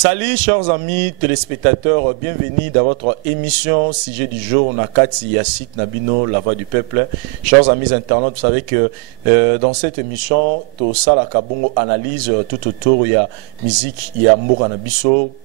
Salut chers amis téléspectateurs, bienvenue dans votre émission Sujet du jour, Nakati Yassit Nabino, la voix du peuple. Chers amis internautes, vous savez que euh, dans cette émission, tout ça, la Kabongo analyse euh, tout autour, il y a musique, il y a Mouranabiso,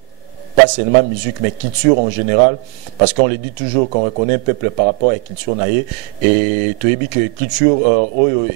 pas seulement musique, mais culture en général, parce qu'on le dit toujours qu'on reconnaît un peuple par rapport à la culture naïe, et tu que culture, euh,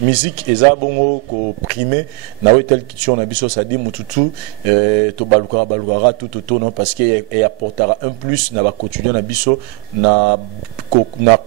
musique eza bongo koprime na oyo telle culture na biso mututu euh, tobalukaka balukaka tout autour non parce que apportera un plus na baquotidien na biso na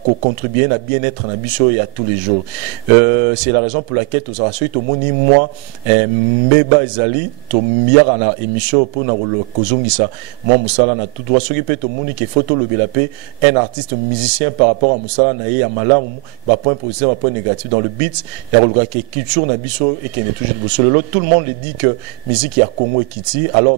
kocontribuer na bien-être na biso ya tous les jours. Euh, c'est la raison pour laquelle tozala soki tomoni mwa euh, mbeba ezali tomiyaka na émission mpona kozongisa mwa mosala na droit. Soki mpe tomoni ke fo tolobela mpe un artiste musicien par rapport à mosala na ye ya malamu bapoint positif bapoint négatif dans le beat ya koluka ke culture na biso ekende toujours liboso lelo tout le monde le dit que musique ya congo ekiti alors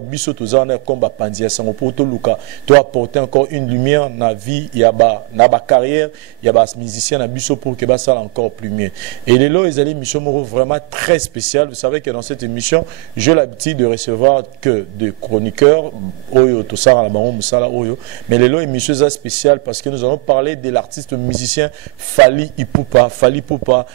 biso toza wana comme bapanzi ya sango mpo toluka to apporter encore une lumière na vie ya ba na bacarrière ya bamusicien na biso pour que basala encore plus mieux. Et lelo ezali émission moko vraiment très spéciale. Vous savez que dans cette émission j'ai l'habitude de recevoir que des chroniqueurs. Oyo tosala na bango mosala oyo. Mais lelo émission eza spéciale parce que nous allons parler de l'artiste musicien Fali Ipupa Fali Ipupa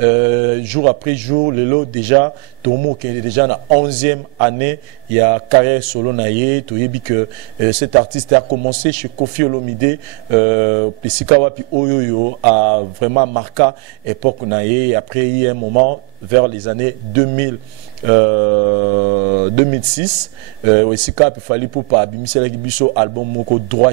euh, jour après jour lelo déjà tomo qui est déjà na 11e année il y a carrière solo na ye toyebi que euh, cet artiste a commencé chez Kofi Olomide euh, wapi oyoyo a vraiment marqué époque na ye et après il y a un moment vers les années 2000 euh, 2006 euh, esika ape fali mpo abimiselaki biso album moko droit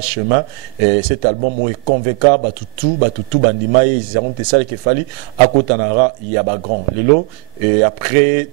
chemin. Et cet album econvainca bato tu bato tu bandima ye ezango te ya bagrand lelo et après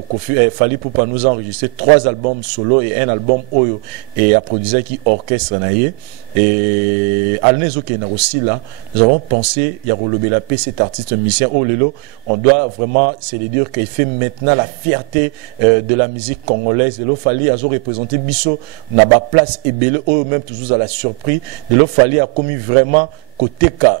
eh, fali mpopa nous a trois albums solo et un album oyo et aprodusaki orchestre na ye et alina ezokende aussi là. Nous avons pensé kolobela mpe cet artiste musicien oyo lelo on doit vraiment c'est de dire qu'il fait maintenant la fierté euh, de la musique congolaise. Lelo fali azo représenter biso na baplace ebele oyo même toujours à la surpris lelo fali akomi vraiment koteka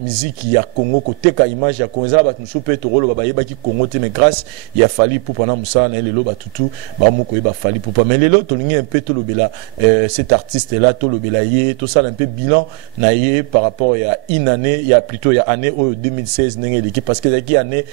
musique ya congo koteka image ya congo. Ezala bato mosusu mpe tokoloba bayebaki congo te mais grâce ya fali pupa na mosala na ye lelo batutu bamu koyeba fali pupa mais lelo tolingi mpe tolobela euh, cet artiste là tolobela ye tosala mpe bilan na ye par rapport ya une année ya plutôt ya année oyo 2016 ndenge eleki parce que ezalaki année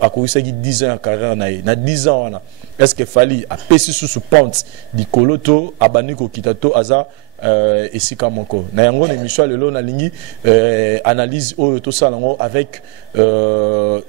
akokisaki 10 ans ya carrière na ye. Na 10 ans wana est ce que fali apesi susu pente likolo to abandi kokita to aza euh, esika moko. Na yango na émission ya lelo nalingi euh, analyse oyo tosala yango avec euh,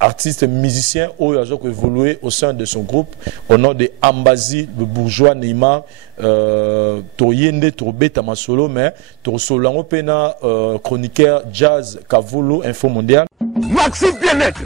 artiste musicien oyo aza koévoluer au sein de son groupe au nom de ambazi le bourgeois neymar. Euh, toye nde tobeta masolo mais tosolo yango mpe na euh, chroniqueur jazz kavulu info mondial maxi bien-être.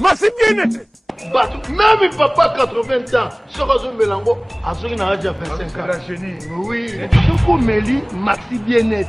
Maxi bien-être bato même papa 80 ans soki azomela yango azoki na age ya 25 ans. oui. Soki omeli maxi bien-être.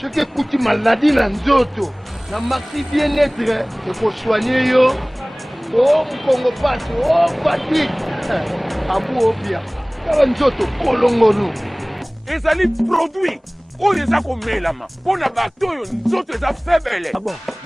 Soki ekuti maladi na nzoto na maxi bien-être ekosoigne yo. O mokongo pasi o fatigue. Abu obia kala nzoto kolongonu ezali produit oyo eza komelama. Mpo na bato oyo nzoto eza febele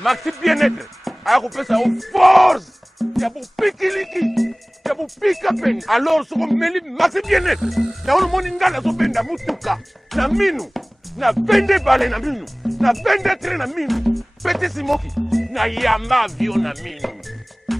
maxi bien-être aya kopesa yo force ya bopikiliki ya bopika pene alors soko meli maxi bien-être yango nomoni ngai nazobenda motuka na minu na bende bale na minu na bende tre na minu pete simoki na yamba avion na minu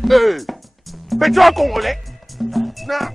hey. peti wa congolais na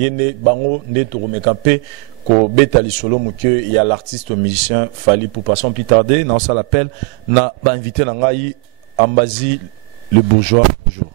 ye nde bango nde tokomeka mpe kobeta lisolo moke ya l'artiste musicien fali pupa sans plus tarder na osala appel na bainvité na ngai ambazi le bourgeois. Bonjour.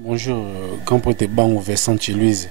Bonjour euh, grand pote bango versant louise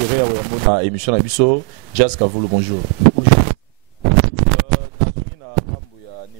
ya koyambo na émission na biso jazz kavulu bonjour.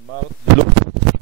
Na lelo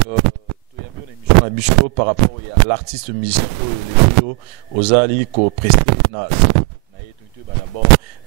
toyambi na biso par rapport ya l'artiste musicien oyo lelo ozali kopreste na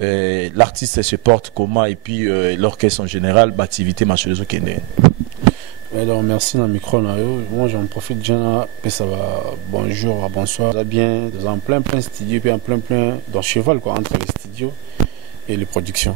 euh, l'artiste se porte comment et puis euh, l'orchestre en général l'activité marche les okende Alors, merci le micro. Moi, j'en profite déjà. Ça va. Bonjour, bonsoir. Ça bien. Dans un plein, plein studio, puis en plein, plein dans cheval, quoi, entre les studios et les productions.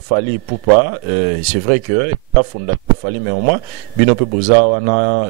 Fali Poupa, euh, c'est vrai que la fondation Fali, mais au moins, Bino Boza, on a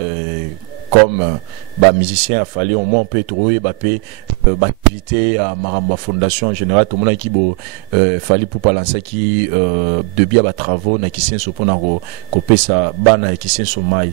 comme euh, bah, musicien a fallu au moins on peut trouver bah, euh, bah, activité à Maramba Fondation en général tout le monde qui bo euh, pour lancer qui euh, de bien ba travaux na kisien so pona ko ko pesa bana kisien so mai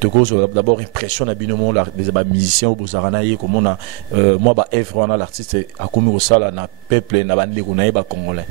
to cause d'abord impression na binomo la des ba musiciens au bozarana ye comme on a euh, moi ba œuvre on a l'artiste a commis au sala na peuple na bande ko na ba congolais.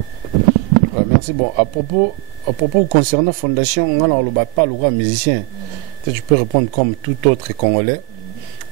Ouais, merci. Bon à propos à propos concernant fondation on a pas le musicien. mm tu peux répondre comme tout autre Congolais,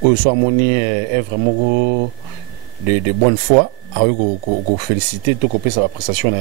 où soit moni est vraiment de, de bonne foi, avec go féliciter, tout couper sa prestation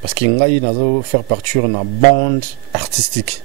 parce qu'il y a faire partie d'une bande artistique.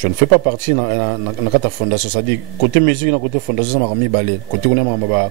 Je ne fais pas partie de la fondation, c'est-à-dire côté musique, côté fondation, m'a mis balai. Côté on a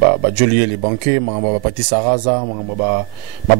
ba ba joli les banquiers ma pati saraza ma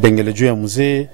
musée.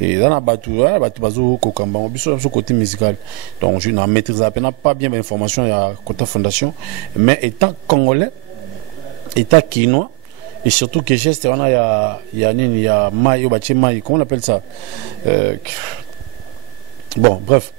Et dans la batu batu bazo ko kamba biso so côté musical. Donc je maîtrise à peine pas bien l'information ya côté fondation. Mais étant congolais état quinois et surtout que geste on a ya ya nini ya mai au bâti mai comment on appelle ça? Euh, bon bref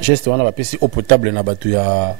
geste on a ba pesi eau potable na batu ya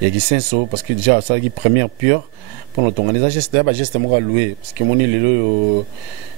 ya gisenso parce que déjà qui première pure. Mpono tonganiza geste ya bageste moko alue parce que moni lelo oyo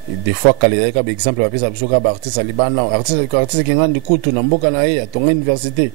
des fois kala ezalaki kaba exemple bapesa biso kaka baartiste alibanda artiste ekengandi kutu na mboka na ye atonga université.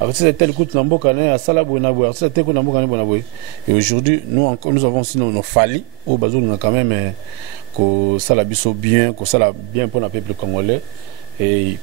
Artiste atel kutu na mboka na ye asala boye na boye artiste atel kutu na mboka na ye boye na boye et aujourd'hui nous, nous avons aussi nos fali oyo bazolinga quand même kosala biso bien kosala bien mpona peuple congolais. Et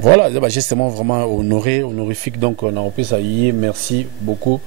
voilà, bah, justement vraiment honoré, honorifique. Donc, on a fait ça. Merci beaucoup.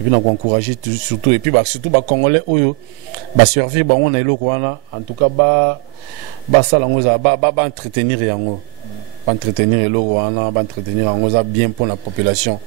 Et puis, on a encouragé surtout. Et puis, bah, surtout, bah, Congolais, oh, bah, survivre, bah, on En tout cas, bah, ça, là, bah, bah, bah, entretenir, et en entretenir l'eau wana va entretenir en ça bien pour la population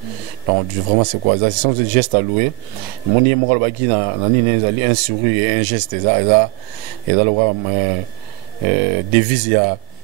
donc vraiment c'est quoi? Ça ce sont des gestes à louer mon baki na un sourire et un geste eza eza eza le euh, devise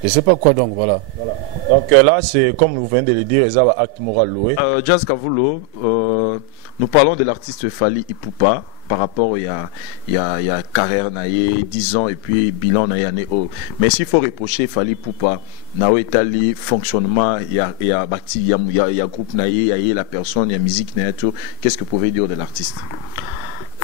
je ne sais pas quoi donc, voilà. voilà. Donc euh, là, c'est comme vous venez de le dire, il y a un acte moral loué. Euh, Jazz Kavulo, euh, nous parlons de l'artiste Fali Ipupa par rapport il y a il y a il y a carrière naie 10 ans et puis bilan naie année haut mais s'il faut reprocher Fali Poupa nawe tali fonctionnement il y a il y a bâti il y a il y a, il y a groupe naie il y a la personne il y a musique naie tout qu'est-ce que vous pouvez dire de l'artiste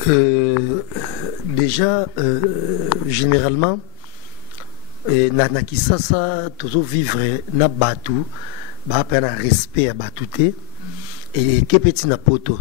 euh, déjà euh, généralement na, na kisasa tozovivre na bato bapea na respect ya bato te. Eke mpe ntina poto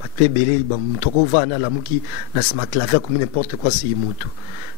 bato mpe ebele moto akovaa na alamuki na nsima clavier akomi n'importe quoi si moto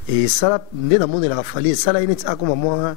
esala nde fali esala ye neti akoma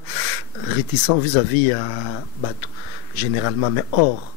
réticent vis-à-vis ya bato généralement mais or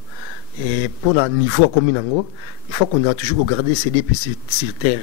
pour un niveau nango il faut qu'on a toujours garder CD puis sur terre.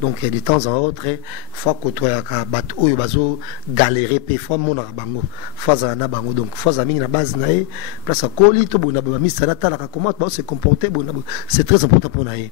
Donc de temps en autre il faut kotoyaka bato oyo bazo galérer pe fois monaka bango. Azala na bango. Donc aza mingi na base na ye place akoli to boye na boye bamisana atalaka comment bao se comporter boye c'est très important mpona ye.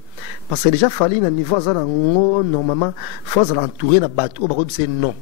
Parce que déjà fali na niveau nango normalement fois azala entouré na oyo bakoyebisa ye non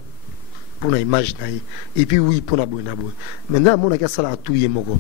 mpona image na ye. Epuis oui mpona boye na boye maintenant amonaki asalaka tu ye moko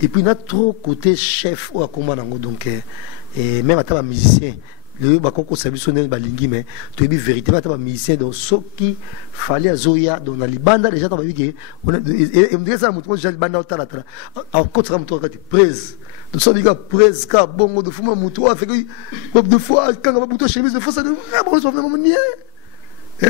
epuis na trop côté chef oyo akoma nango donc eh, même ata bamusicien leyo bakokosa biso ndenge balingi me toyebi vérité ata bamusicien donc soki fali azoya donc na libanda déjà ntango bayebi ke ndenge esala motu mo déjà libanda otalatala akotisaka motu kati prese tosabika prese ka bongo dofuma motu oyo afeki de fois kanga babuto chemise de fois ça bongo nie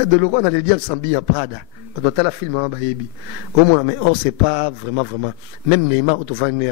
de loko na le diable sambi ya prada. bato batala filme bayebi omona mais or c'est pas vraiment vraiment même neymar oyo tovandi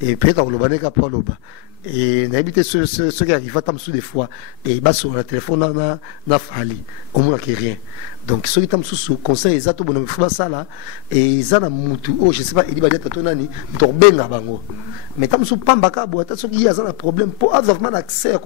et peut-être apo aloba et nayebi te soki arriva ta mosusu des fois e basola telefone na, na, na fali omonaki rien donc soki ta mosusu conseil eza to bona mifu basala eza na mutu oyo je sais pas edi badiata to nani moto akobenga bango mais ta mosusu pambaka boye ata soki ye aza na problème mpo aza vraiment na accès ya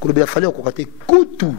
kolobela fali akoka te kutu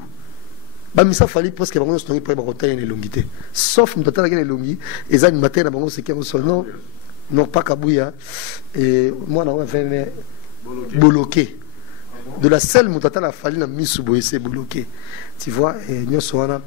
bamisa fali presque bango nyonso tongi mpo bakotala na elongi te. Sauf moto atalaki na elongi eza animateur na bango seki yango so non non pas kabuya mwana ngo aveme bloqué de la seule moto ata na fali na misu boye se bloqué tu vois nyonso wana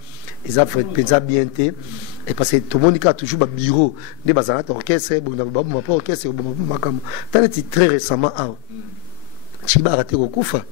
eza mpenza bien te. Et parce que tomoni kaka toujours babureau nde bazalaka te orchestre ebonda baboma mpo orchestre eboma makambo. Ta neti très récemment awa. Chiba arate kokufa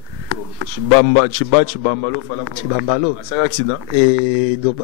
chibamba chiba chibamba lo fala chibambalo. Asaka accident et donc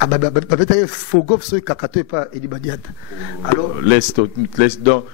babetaki fogof soki kaka to epa edi badiata alors laisse laisse donc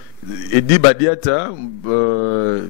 edi badiata euh,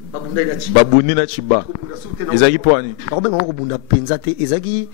babundi na chiba ezalaki mpo ani? Bakobenga ngo kobunda mpenza te ezalaki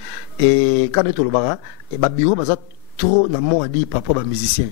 kana tolobaka babiro baza trop na mot adi par rapport bamusicien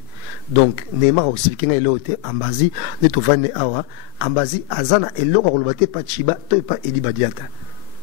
donc neymar akoexplike ngai eloko te ambazi nde tovandi awa ambazi aza na eloko akoloba te epa chiba to epa edi badiata.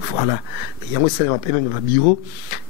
Voilà. Yango esalema mpe meme na babiro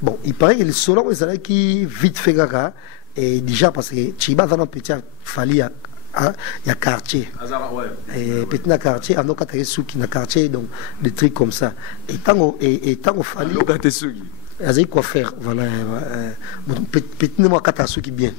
bon il paraît que lisolo yango ezalaki vite fait kaka et déjà parce que chiba aza na petit fali ya ya quartier. Petit na quartier andokataki suki na quartier donc des trucs comme ça. Et ntango ntango fali. Lokate suki azali coiffeur voilà petit nde mo akataka suki bien.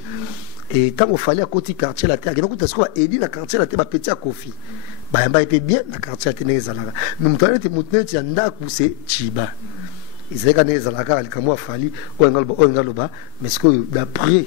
E ntango fali akoti quartier la te akenda kuta sikoyo baedi na quartier la te bapeti ya kofi. Bayamba ye mpe bien na quartier la te ndenge ezalaka mais moto ane te moto chiba ezalaka ndenge ezalaka kaka likambo ya fali oyo nga loba oyo nga mais sikoyo d'après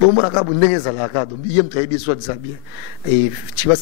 bomonaka bo ndenge ezalaka donc ye moto ayebi adisa bien ciba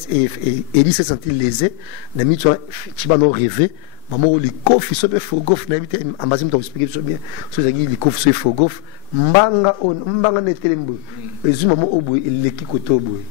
edi se sentir lésé na mitu wana ciba no rêve mamo likofi so mpe fogof nayebi te ambazi moto akoexplike biso bien so ezalaki likofi so efogof mbanga mbanga na etelemi boye ezwi mamo oyo boye eleki kote oyo boye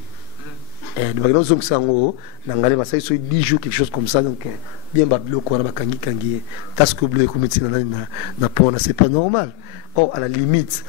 bakenda ozongisa yango na ngai basali so 10 jours quelque chose comme ça donc bien babiloko wana bakangikangi ye taske bilo ekomi ntina nani na pont wana c'est pas normal or à la limite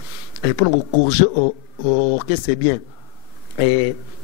mpona kocorge orchestre bien.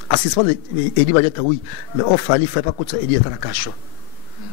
Assistement edi badiata oui. Mais or fali fai pas kotisa edi ata na kasho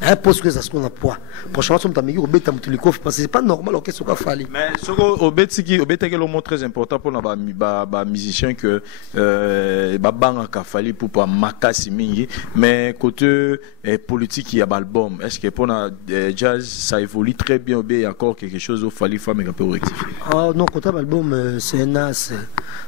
un poste que ça se trouve poids. Prochainement somme tamiki obeta mutu likofi parce que c'est pas normal ok soka fali. Mais soko obetiki obetaki lo mot très important pour na ba ba, ba musicien que euh, ba banga ka fali pour pas makasi mingi mais côté eh, politique il y a album est-ce que pour na eh, jazz ça évolue très bien ou bien il y a encore quelque chose au fali femme un peu rectifier ah non côté album euh, c'est un as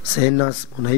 c'est un as on a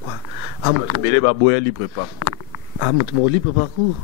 quoi. Ah mais ba boya libre pas. Ah mon libre parcours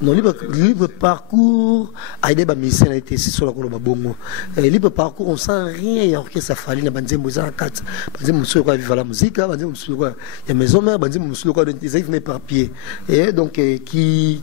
non libre, libre parcours. Aide bamisien na ete esi sola koloba bongo eh, libre parcours on sent rien. Ya orchestre afali na banzembo eza na kati banzembo mosusu lokola viva la musique banzembo mosusu lokola ya maison mare banzembo mosusu lokola ezali vima éparpillé et donc eh, qui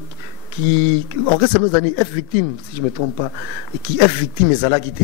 qui orchestre mo ezali f victime si je me trompe pas. Et qui f victime ezalaki te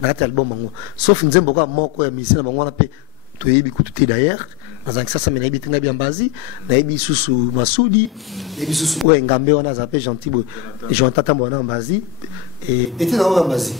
na kati ya album bango sauf nzembo kaka moko ya misien na bango wana mpe toyebi kutu te d'ailleurs nazalaki sasa me nayebi te ngai biambazi nayebi susu masudi. Nayebi susu oyo engambe wana azala mpe gentil boye jonta tambola na ambazi. Ete na oyo ambazi.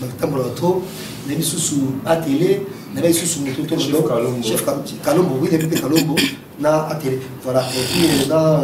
Batambolaka tro nayebi susu atele nayebi susu motochef kalombo. Wi nayebi mpe kalombo na atele voilà epuis na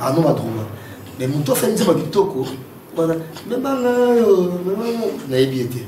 ano madruma mais moto afani nzembo ya kitoko wana memanga oyo nayebi ete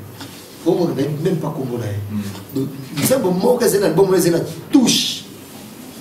même pas komona ye nzembo moko ezali na album ezali na touche.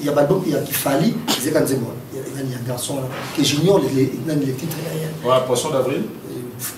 Ya balbum ya kifali ezali ka nzembo nani ya garçon wana que junior nani le titre ya ye ouais poisson d'avril.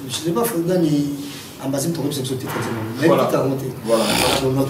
Je sais pas nani ambazi moto koyebisa biso titre nzembo voilà. voilà.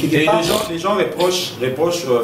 Et les gens les gens reprochent reprochent euh,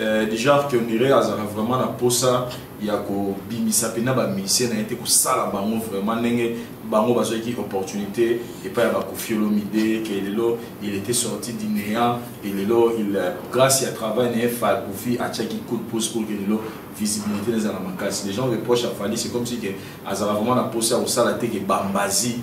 euh, déjà keonire azala vraiment na posa ya kobimisa na ye te kosala bango vraiment ndenge bango bazwaki opportunité epai ya bakofi olomide ke lelo il était sorti du néant et lelo il grâce ya travail na ye fa kofi atiaki coup de pouce pour ke lelo visibilité nezala makasi les gens reproche ya fali c'est comme si ke azala vraiment na posa ya kosala te ke bambazi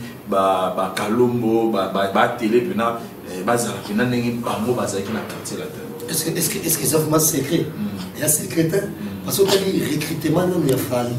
bakalombo batele mpena bazala mpena ndenge bango bazalaki na quartier est-ce que vraiment secret? Il y a secret hein? Parce que recrutement fallait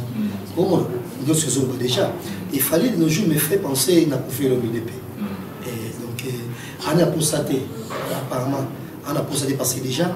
comment? Sommes déjà il fallait nos jours me fait penser na kofi le BDP et donc on a constaté apparemment on a constaté parce que déjà.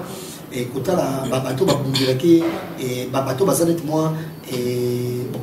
Et kotala babato babungelaki et babato baza neti mwa bon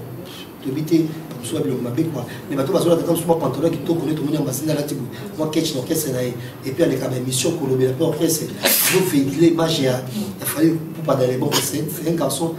toyebi te mosusu biloko mabe kwa me bato bazolata ta mosusu mwa pantalon kitoko nde tomoni asinga alati mwa ketch na orchestre na ye epuis aleka baémission kolobela mpe orchestre zovéhicule image ya fali pupa dans les bon c'est un garçon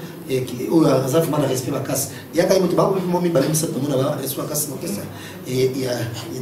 oyo aza vraiment na respect makasi yaka ye moto bango mibale misato tomona ba respect makasi na orchestre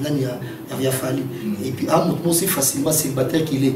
nani ya fali. Epuis a moto mosi facilement célibataire qu'il est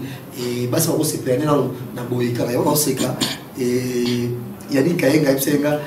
basi bakosepelane nano na boye kaka yango baoseka yani kayenga yebisenga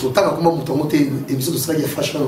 totanga kuma moto yango te émission ya fashion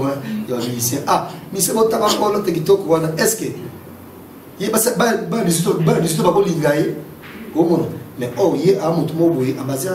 ya ah est ce que ye bana 18 bakolinga ye omona mais or ye a moto moko boye abasi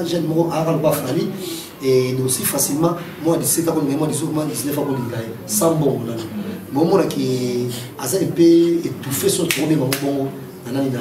et aussi facilement moi 17 akolinga ye moi 18 moi 19 akolinga ye sans bongo nani mais omonaki aza mpe étouffé so tokobe bango bongo nanani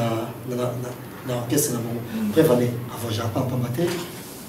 na orchestre na bango bref ane avangera pa pamba te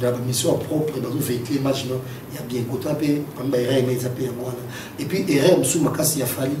na bamission propre bazovéhicule image no ya bien kota mpe pamba erreur eza mpe yango wana et puis erreur mosusu makasi ya fali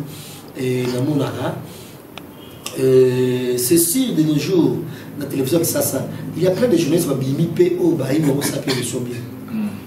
namonaka c'est sûr de nos jours na télévision kisasa il y a plein de journalistes babimi mpe oyo mpe émission bien.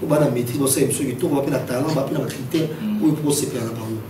Oyo bana maîtrise basala émission kitoko bape na talent bape na bacritère oyo mpo osepela na bango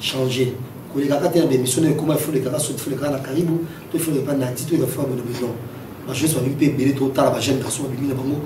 changer. Te na ekoma na karibu to ifolekaka na ti to ekafa bona bedon bajeunesse babimi mpe ebele totala bajeune garçon babimi na bango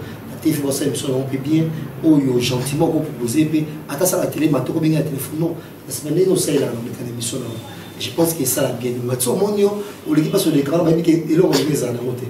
basala émission na bango mpe bien oyo gentiment okopropose mpe ata sala télé mato kobenga ya téléphone non na nsima ndenge osalelaka na koleka na émission bango je pense que esala bien bati omoni yo oleki mpasi olekaka bayebi ke eloko ndenge ezala nango te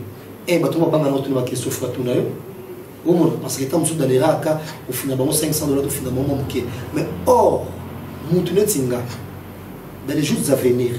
e bato babanga nango tuna bakestio fo batuna yo omona parce que ta mosusu daleraka ofina bango 500 dollar tofina bango moke mais or mutu neti nga dans les jours à venir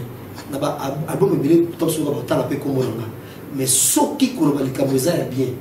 na baalbum ebele tosoka batala mpe kombo na nga mais soki koloba likambo eza ya bien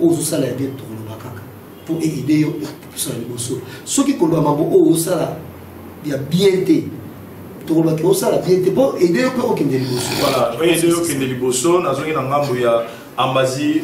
ozosala ya bien kaka mpo aide yo kopusana liboso soki koloba mambo oyo ozosala ya bien osala bien te voilà ambazi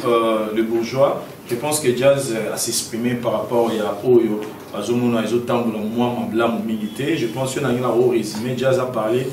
le bourgeois. Je pense que jazz a s'exprimer par rapport ya oyo bazomona ezotambola mwa mablamu mingi te. Je pense yo nangi na o résumé jazz a parlé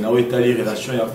na oyo etali relation ya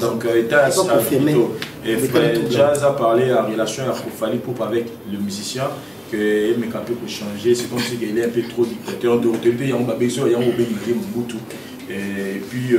donc état ya jazz a parlé ya relation ya fali poupe avec le musicien que emeka mpe kochanger c'est comme si il est un peu trop dictateur. Te mpe yango babesi oyo yango obengi te mobutu. Et puis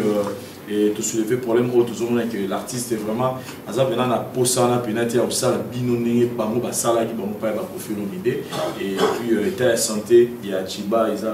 et to soulever problème oyo tozomona ke l'artiste vraiment aza mpena na posa wana mpena te ya kosala bino ndenge bango basalaki bango mpa ya bakofi olomide et puis état ya santé ya chiba eza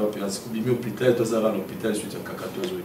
bimi hôpital tozala na hôpital suite ya kaka tozoi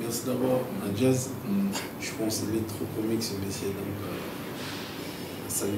Merci d'abord à Jazz. Mm. Je pense qu'il est trop comique ce monsieur. Donc, euh, saluer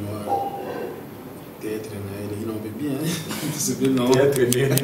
théâtre nayeli inombe bien théâtre nayeli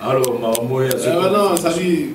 aloba makambo oyo non sali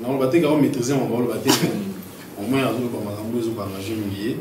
nakoloba te kao maîtrise yango bakoloba te au moins azoloba makambo ezoka engage mingi ye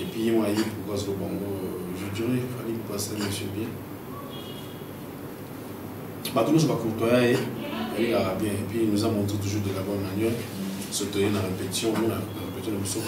et puis ye mwa ye pourkoi azoloba yango je dirais fali mpasa monsieur bien bato nyonso bacourtoya ye alingaka bien et puis nous a montré toujours de la bonne manière soto ye na répétition omona répétition na biso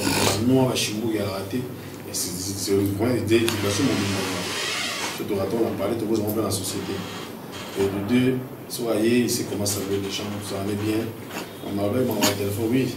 noa bashimbuki alaka te c'est vraiment des éducation mobimaa mon orateur on a parlé de enfants dans la société. Et de deux soyez il sait comment ça veut les gens ça en est bien. On m'a envoyé mon téléphone oui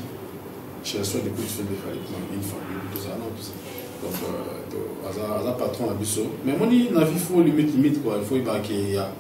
je reçois des coups de fil de une famille tout ça non tout ça. Donc euh, aza patron na biso mais moni na vie faut limite limite quoi. Il faut yeba ke ya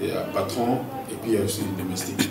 ya patron et puis il y a aussi le domestique.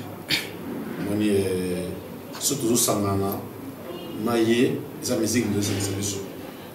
Moni so tozosangana na ye eza musique ndosangisa biso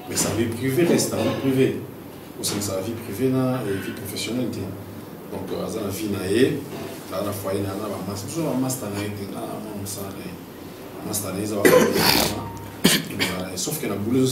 mais sa vie privée reste na vie privée osangisa la vie privée na vie professionnelle donc na vie na ye na foyer na na bamasa biso bamasta na ye te nga mosala na ye masta na ye sauf que na boulot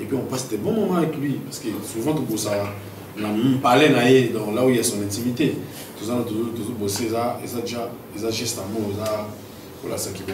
et puis on passe des bons moments avec lui parce que souvent tobosaka na na ye donc là où il y a son intimité. Toza na déjà amour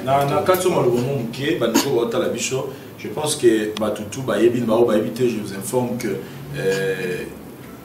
na kati oyo maloba mo moke bandeko baotala biso. Je pense que bato tu bayebi bao bayebi te je vous informe que euh,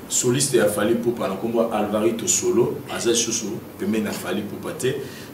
soliste ya fali pupa na nkombo alvarito solo aza lisusu pembeni na fali pupa te.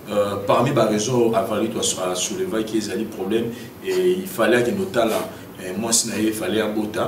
Euh, parmi baraison alvarito asoulevaki ezali problème et il fallait akende otala mwasi na ye efallait abota.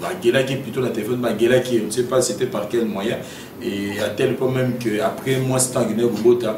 Bagelaki plutôt na téléphone bagelaki on ne sait pas c'était par quel moyen. Et à tel point même que après mwasi ntango akende kobota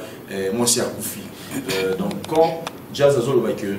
mwasi akufi. Euh, Euh, donc quand jazz azoloba ke euh,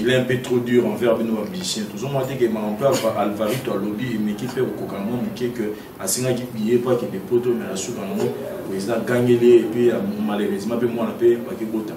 il est un peu trop dur envers bino bamusicien tozomona te ke makambo ya alvarito alobi emeki mpe kokokana mwa moke ke asengaki bille po akende poto me asuka yango président agangeli ye epuis malheureusement mpe mwana mpe bakebota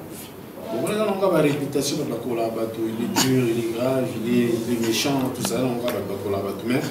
omonaka nango baréputation bato bakola bato il est dur il est grave il est méchant tozala nango bato bakola bato mais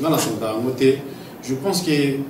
nga nasanta yango te je pense ke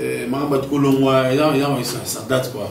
euh, makambo ya tokolongwa eza ça date quoi.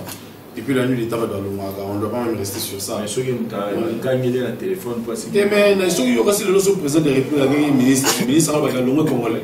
Depuis la nuit, dans le Mouaga. On ne doit pas même rester sur ça. Mais ceux qui ont gagné le téléphone, quoi, c'est. Mais ceux qui ont le président de la République, le ministre, le ministre, le congolais.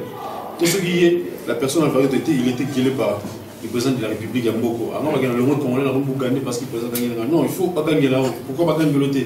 Tout ce qui est, la personne en fait, il était killé par le président de la République Yamboko. Avant, il y a le congolais, il a gagné parce qu'il présente gagner. Non, il faut pas gagner là-haut. Pourquoi pas gagner l'autre?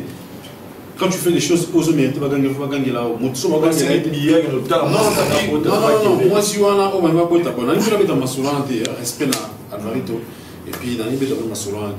Quand tu fais des choses aux mérites, tu vas gagner, faut pas gagner là-haut. Motso va gagner là-haut. Non, non, non, moi, si on a, on va pas être bon. On a une fois que tu as ma soulante, respect à Alvarito. epuis nangi mpe tobanga solo wana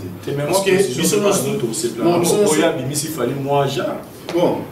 tebimisi fali mwa jar bon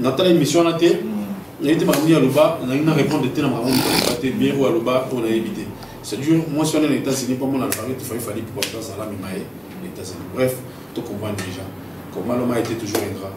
natala émission wana te nayebi te makambo nini aloba nangi na répondre te na makambo aloba te bien oyo aloba mpo nayebi te c'est-à-dire mwasi wana na états-unis mpo mona alfari tofai fali pourquoi to azala mema ye na états-unis bref tocomprendre déjà. Comment l'homme a été toujours ingrat.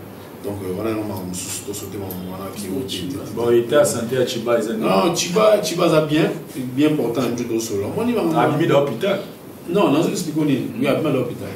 Donc euh, voilà non mais sous tout sauter mon voilà qui est bon il était à santé à Chiba ils non Chiba Chiba ça bien bien portant un peu de sol on y va à l'hôpital. non nazoexplike nini oui abima la hôpital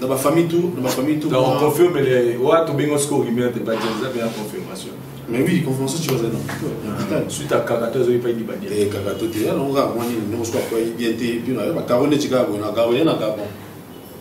na bafamille tout na bafamille tout donc confirme le oa tobengo siko okimia te badia eza mpe na confirmation mais oui confirmation tu bazali na hôpital suite à kakato ezoki pa liba te kakato te alongo kaka mwa nini ndongo siko akoyi bien te mpino bakaro neti kaka boye na garoye na gabon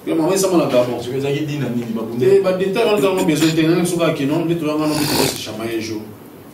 mama esama na gabon ezalaki dina nini babunde badetail wana ezango besoin te nani soka akino nde toyanga no bitokose chamaye jour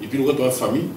epuis lokola toa famille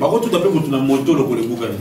bakotuta mpe motu na moto lokola ebukani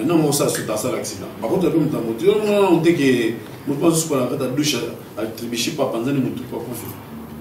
le bukani non mo sa suite à ça l'accident. Par contre ape moto ya moto yo mona on te ke moto azosukola na kati ya dushe atribishi pa panzani motu pa kufi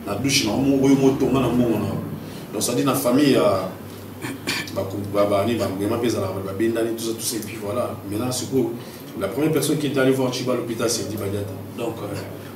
na dushe na omo oyo motonga na mbongo na donc ça dit na famille ya bani bangwema mpe ezalaka bato babendani tout ça tout ça et puis voilà. Maintenant sikoyo la première personne qui était allé voir chiba à l'hôpital c'est Di Badiata donc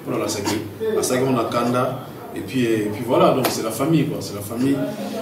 mpona lasaki asaki wana kanda et puis, et puis voilà, donc c'est la famille quoi, c'est la famille.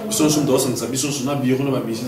Ils sont sur dos, ils sont sur un bureau, ils sont sur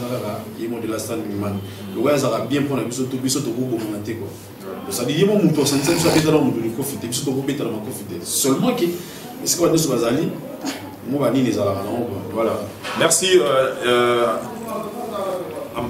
ils sont de la man. Le gars ça bien pour la biso, tout biso tout groupe commenter quoi. Ça dit ils vont monter, ça ne sait pas dans le monde profiter, biso tout groupe dans le profiter. Seulement que est-ce qu'on va sur Bazali, moi bani les voilà. Merci euh, euh,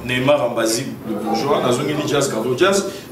Neymar Ambazi le bourgeois.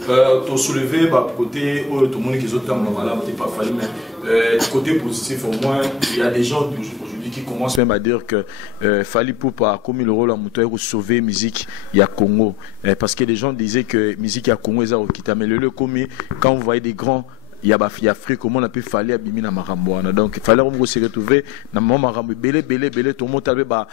Euh, tu soulevé bah, côté où tout le monde qui est malade, t'es pas fallu mais euh, côté positif au moins il y a des gens aujourd'hui qui commencent même à dire que euh, Fali Poupa a commis le rôle en moteur pour sauver musique il y a Congo. Euh, parce que les gens disaient que musique à Congo est au kita mais le commis quand vous voyez des grands ya baafrika omona mpe fale abimi na makambo wana. Donc fale omoko se retrouve na mwa makambo. Ebele ebele ebele tomotala mpe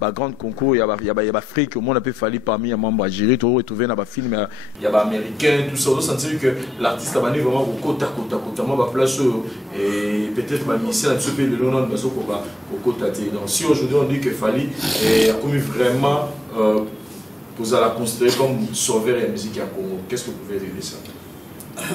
bagrande concours. Ya baafrike omona mpe fale parmi ya mambo algérie toretrouve na bafilme ya baaméricain tout ça. Ozosentir que l'artiste abandi vraiment kokota kota kota mwa baplace oyo euh, peut-être bamisien na biso mpe lelo nano bazokoka kokota te donc si aujourd'hui on dit que fali eh, akomi vraiment euh, kozala considéré comme sauveur ya musique ya congo qu'est ce que vous pouvez dire ça?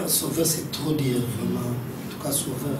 Sauveur, c'est trop dire, vraiment. En tout cas, sauveur.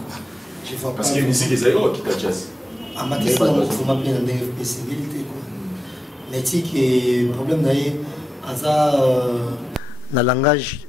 Je vois Parce qu'il y a une musique qui est. À ma question, il faut m'appeler dans des possibilités. Mais tu sais le problème d'ailleurs, c'est le langage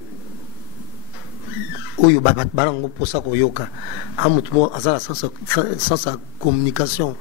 oyo yango mposa koyoka a motu moko aza na sens ya- sens ya communication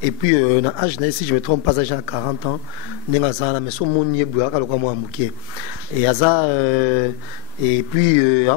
et puis euh, na age na ye si je me trompe pas age ya 40 ans ndenge aza wana mais so omoni ye boye aka lokwa mwa moke et aza euh, et puis euh,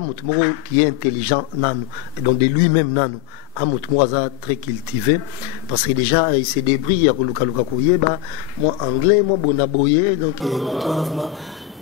qui est intelligent nano. Donc de lui-même nano. A motu moko aza très cultivé. Parce que déjà il se débrouille ya kolukaluka koyeba mwa anglais mwa bona boye donc vraiment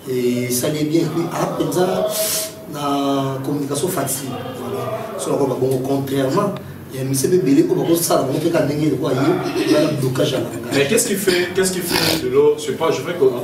et ça allait bien. Puis apenza na communication facile voilà. So nako babongo contrairement Mais qu'est-ce qui fait, qu'est-ce fait de C'est pas, que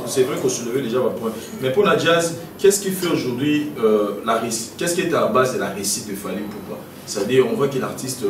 c'est vrai qu'on soulevait déjà un point. Mais pour la jazz, qu'est-ce qui fait aujourd'hui euh, la réussite Qu'est-ce qui est à la base de la réussite de Fali Poupa C'est-à-dire, on voit que l'artiste,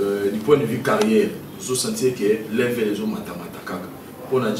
euh, du point de vue carrière, vous sentez que lève les hommes matamatakaka. Pour la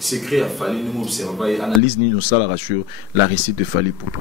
secret ya fali ndenge observa ye analyse. Nini osalaka sur la récite de fali poupa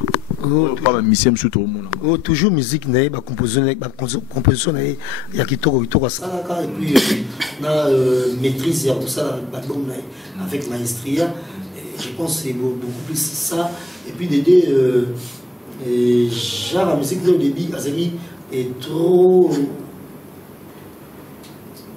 pa bamisie mosusu toomona oh, toujours musique na ye bacomposition na ye ya kitoko kitoko asalaka epuis euh, na euh, maîtrise ya kosala balbum na ye avec maestria. Je pense c'est beaucoup plus ça. Et puis dede euh, genre ya musique nde au début azali trop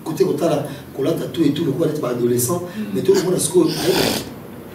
kote kotala kolata tout et tout lokola neti baadolescent mais to komona sikoyo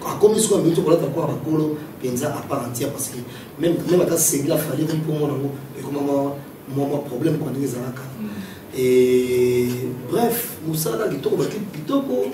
akomi sikoyo amei tokolata kwa bakolo mpenza à part entière parce que même même ata sengla fali mpo mona yango ekoma mwa mwa mwa problème kwa ndenge ezalaka et bref mosala kaka kitoko baklipe kitoko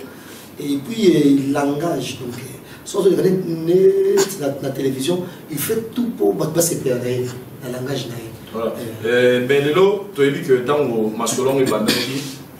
et puis eh, langage donc eh, soki ozoleka neti na na télévision il fait tout bato basepela na ye na langage na ye Voilà. Euh, ben lelo, tu as vu que dans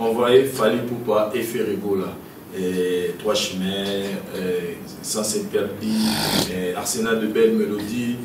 envoyé Fali Poupa et Ferribola. Et Trois Chemins, Saint-Sepierre-Bi, Arsenal de Belle Mélodie,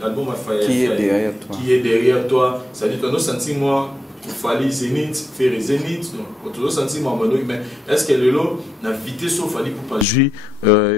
l'album Qui est derrière toi. Qui est derrière toi. Ça dit que nous sentiments ofali zenith fere zenith donc tozosantima mambo yandoki mais est ce que lelo na vitesse ofali kupa jui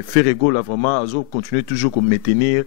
fere gola vraiment azocontinue toujours komaintenir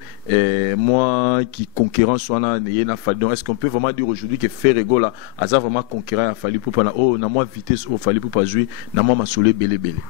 moi ki conquérance wana ye na fali donc est ce qu'on peut vraiment dire aujourd'hui que fere gola aza vraiment conquérant ya fali pupa na oyo na mwa vitesse oyo fali pupa azwi na mwa masolo ebelebele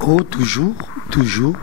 o toujours toujours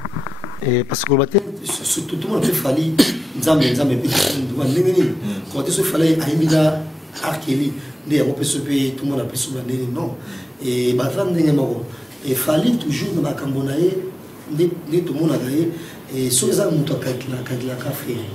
parce que koloba te surtout tomona te fali nzambe nzambe mpe ndenge nini koloba te so fali ayembi na arkeli nde yango mpe so non baza ndenge moko toujours na makambo na ye nde nde tomonaka ye soki eza moto akakilaka fere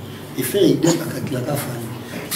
fere idem akakilaka fali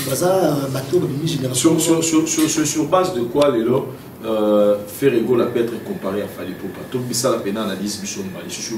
baza bato babimi génération Sur, sur, sur, sur, sur, sur base de quoi lelo, euh, Ferrego là peut être comparé à Fali Poupa? Tout ça la peine analyse. Sur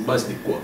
base de quoi?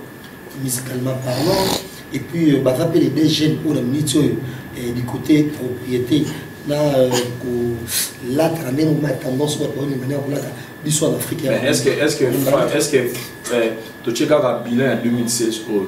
Musicalement parlant et puis euh, mpe les deux jeunes miniti oyo eh, du côté propriété na euh, kolataka ndenge ma tendance bato baolinga ndenge kolata biso en afrique que, que, que, tu check un bilan en 2016, oh,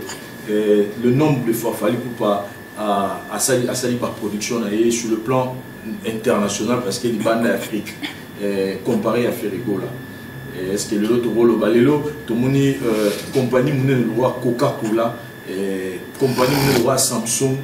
euh, le nombre de fois Fali Poupa a, a, sali, a sali par production là, et sur le plan international parce que les bandes d'Afrique euh, comparé à Ferrego là. Et Est-ce que le lot rôle balelo tout le monde euh, compagnie mon le roi Coca-Cola euh, compagnie mon le roi Samsung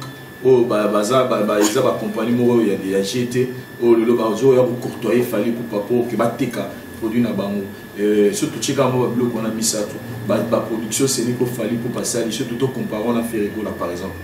Oh, oyo baza eza bacompagnie moko oyo ya gt oyo oh, lelo bazoya kocourtoye fali kupa mpo oke bateka produit na bango. Eh, so totieka mo babiloko wana misato. Baproduction seni kofali mpo basali so to tocompare na ferigola par exemple.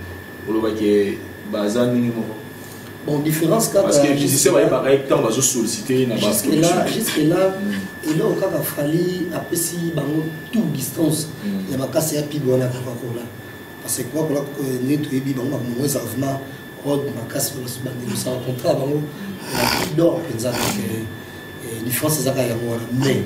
Olobaki baza ndenge moko? Bon différence kakamusicien bayebaka ntango bazosollicite na jusque là mm. eloko kaka fali apesi bango tout distance. Mm. Ya makasi ya pibe wana kaka kola. Parce que euh, nde toyebi bango contrat d'or euh, euh, mais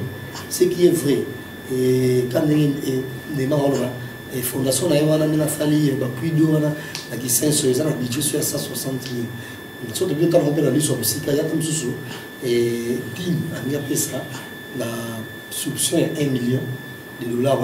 ce qui est vrai eh, fondation so ya 160 mille so tobi otala mpe na biso ya mosika yata mosusu tim alingi apesa na souption ya 1 million de dollar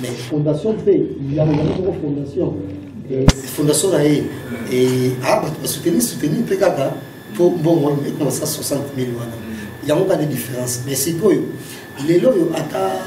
mais fondation mpe yango fondation. Eh, fondation na ye ah bato basoutenir soutenir mpe kaka mpo mbongo ekomasa 60 mille wana yango kaka différence. Mais sikoyo lelo oyo ata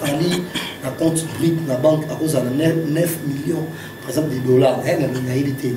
fali na compte brique na banque akozala na 9 millions par exemple de dollars nayebi te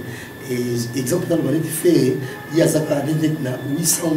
exemple tano baneti fere ye azaka neti na 800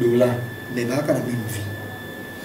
000 dollars. Mais baaka na même vie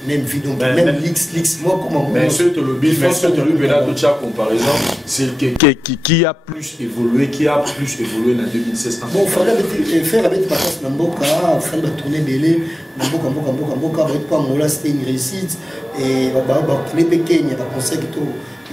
même vie donc même lix lix moi comment Mais ce but, mais ce but, là, tout la comparaison, c'est qui, qui, qui a plus évolué, qui a plus évolué en 2016 bon fallait abeti- faire abeti makasi na mboka fallait batourne ebele na mboka mboka mboka mboka bayebi po angola c'était une réussite et bakende mpe kenya baconcert kito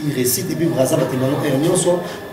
une réussite et puis braza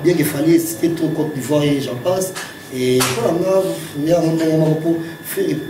bien que fallait c'était trop côte d'ivoire et j'en passe et mpona nga yango ndenge moko po faire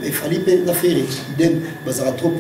efali mpe na faire idem bazalaka trop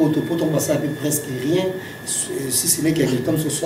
presque rien. Si ce n'est quelque temps mosusu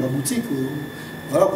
baboutique voilà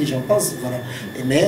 et j'en pense voilà. Mais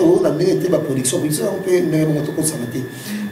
baproduction production yango mpe ndenge bongo tokosana te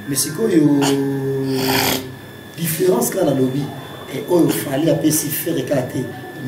mais différence fali fere te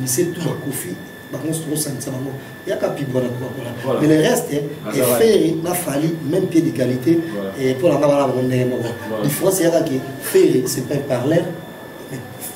mise tu bakofi bango tokosanisa bango yaka pibwa na Voilà. kobakola mais le reste Ah, na fali même pied d'égalité. Nga bana bango ndenge moko différence eyaka ke fere c'est pas un parleur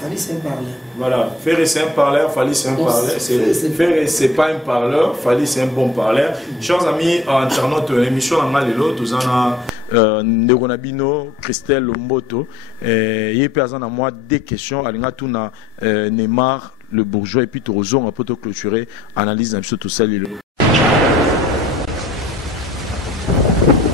fali c'est un parleur. Voilà, Ferré c'est un parleur, Fali c'est un parleur. c'est- Ferré pas un parleur, Fali c'est un bon parleur. Chers amis, internautes, l'émission en a nous en ndeko na bino Christelle Lomboto. Aza na moi deux questions. Alinga tuna euh, Neymar le bourgeois et puis tozonga po to clôturer analyse na biso tosali lelo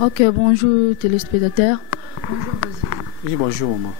Ok, bonjour téléspectateurs. Oui, bonjour, maman.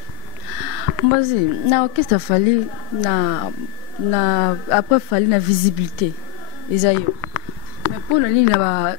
Vas-y, na qu'il fallait na na après fallait na visibilité? Esayo. Mais pour le ligne là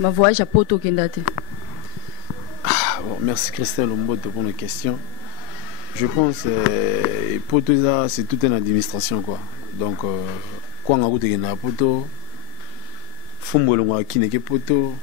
ma voyage à Porto Kendate. Ah, bon, merci Christelle Omboto pour nos questions. Je pense euh, Poto, ça, c'est toute une administration. Quoi. Donc, euh, quoi on a goûté na Poto, Fumbolo a Kineke Poto.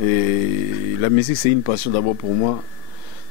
La musique, c'est une passion d'abord pour moi.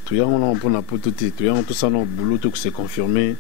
Tout le monde pour la Poto, tout le monde tout ça, non, boulot, tout c'est confirmé.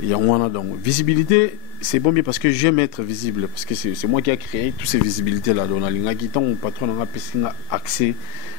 Il y a un donc visibilité c'est bon bien parce que j'aime être visible parce que c'est moi qui a créé toutes ces visibilités là qui mon patron n'a pas accès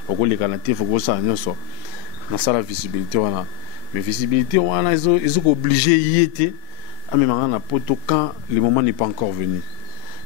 au les faut que ça ça la visibilité mais visibilité voilà ils ont ils ont obligé y était à même en poto quand le moment n'est pas encore venu.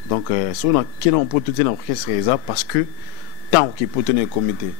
Donc euh, si on a quel on peut tout dans orchestre ça parce que tant que poto n'est comité.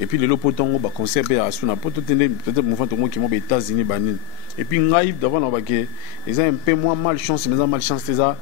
Et puis les lots poto on va concert à sous na poto peut-être mon fantôme qui aux États-Unis banine. Et puis ngai davant na bake eza un peu moins malchance mais eza malchance eza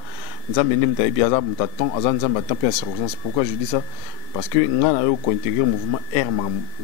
nzambe nde moto ayebi aza moto aton aza nzambe atan mpe ya circonstance. Pourquoi je dis ça? Parce que ngai na yo kointégrer mouvement air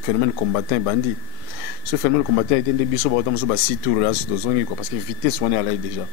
phénomène combattant ebandi ce phénomène combattant ete nde biso baota mosusu basi tour la si tozongi quoi parce que vitesse wana alai déjà.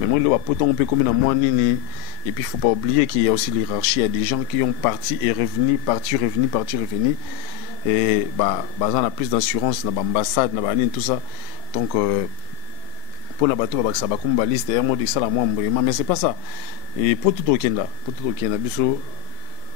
Mais moi lo bapotango mpe komi na mwa nini. Et puis il faut pas oublier qu'il y a aussi l'hierarchie il y a des gens qui ont parti et revenu parti revenu parti revenu. Et bah baza na plus d'assurance na baambassade na banini tout ça. Donc euh, mpona bato babakisa bakomi baliste ya mode esala mwa mbwema mais c'est pas ça. Et po tout tokenda po tout tokenda biso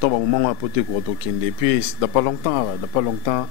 to bamoment wana po te ekoka tokende et puis dans pas longtemps dans pas longtemps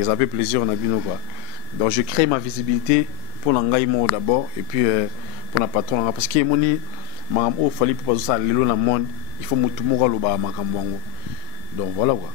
eza pe plaisir na bino quoi donc je crée ma visibilité mpona ngai moko d'abord et puis euh, mpona patron nanga parce que emoni makambo oyo fali mpo bazosala lelo na monde. Il faut motu moko alobaka makambo yango donc voilà quoi.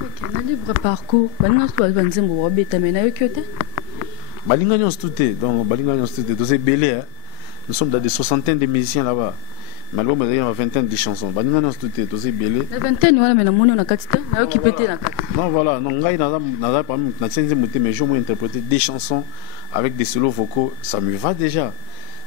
Ok, na libre parcours. Balinga so ba nzembo wa beta mais na yo kyote. balinga nyonso tu te donc balinga nyonso tu te toza ebele nous sommes dans des soixantaines de musiciens là-bas malbom ezali na vingtaine de chansons. Balinga nyonso tu te toza ebele Na vingtaine wana mais na moni na kati te. Na yo kipete na kati. non voilà non ngai naza parmi te mais je moi interpréter des chansons avec des solos vocaux. Ça me va déjà.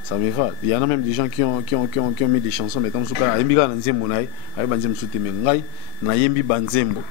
Ça me va. Il y en a même des gens qui ont qui ont qui ont, qui ont mis des chansons mais tant suka ayembi kaka na nzembo na ye ayeba nzembo so te mais ngai nayembi banzembo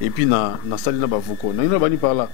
et puis na nasali na bavocaux naina bani par là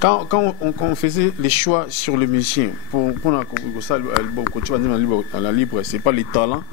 quand, on, faisait les choix sur le musicien pour, pour la, ça, à la libre c'est pas les talents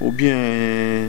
ou bien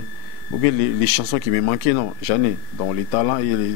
ou bien les, chansons qui me manquaient non j'en ai dans les talents et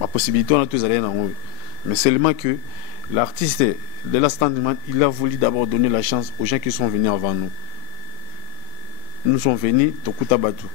ma possibilité on a tous allé dans mais seulement que l'artiste de la Standman il a voulu d'abord donner la chance aux gens qui sont venus avant nous. Nous sommes venus Tokuta Batu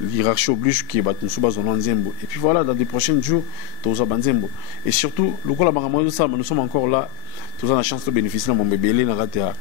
l'hierarchie oblige qui est Nzembo. Et puis voilà, dans les prochains jours, tous Banzembo. Et surtout, le coup, nous sommes encore là, tous la chance de bénéficier de mon bébé, il a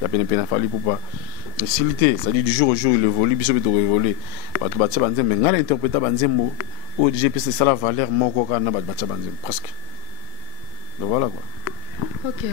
la peine peine fallu pour pas. Facilité, c'est-à-dire du jour au jour, il évolue, il peut évoluer. Parce que Batia Banzembo, mais quand l'interpréter Banzembo, au DGP, c'est ça la valeur, moi, quoi, quand on a Batia Banzembo, presque. Donc voilà quoi. Ok.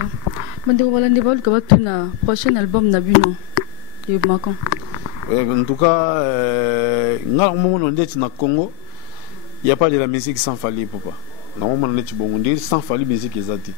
Mandeko balandi baluka batuna prochain album na bino. Yo makon. En tout cas, euh, na Congo, il n'y a pas de la musique sans Fali Poupa. naomona neti bongo nde sans fali musique eza te.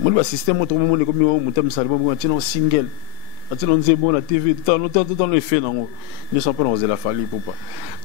Moni basystème oyo tokomoni komi moto misala bongo atina single. Atina nzembo na tv totano efe nango. Nyonso mpo na kozela fali popa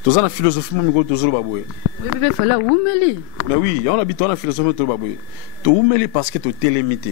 toza na philosophie mo mikolo tozoloba boye oyebi mpe fali awumeli mais oui yango na bi toza na philosophie toloba boye toumeli parce que totelemi te.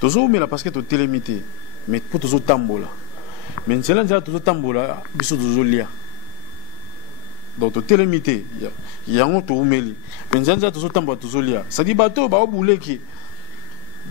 Tozowumela parce que totelemi te. Mais mpo tozotambola mais nzela nzela tozotambola biso tozolia donc totelemi te yango toumeli me nzela nzela tozotambola tozolia sadi bato oyo baobuleki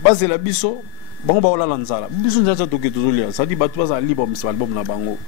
bazela biso bango baolala nzala biso nzela nzela toke tozolia sadi bato bazala libre bamisa album na bango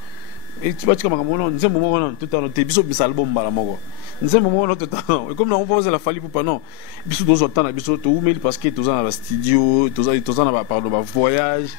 batika makambo no nzembo moko no totano te biso bimisa album mbala moko nzembo moko no totano ekomi nango mpo bazala fali pupa non? Biso tozwa ntan na biso toumeli parce que toza na bastudio toza na pardon bavoyage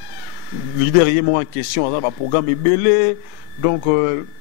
leader ye moko en question aza na baprogramme ebele donc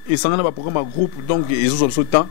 esanga na baprogramme ya groupe donc ezozwa biso temps.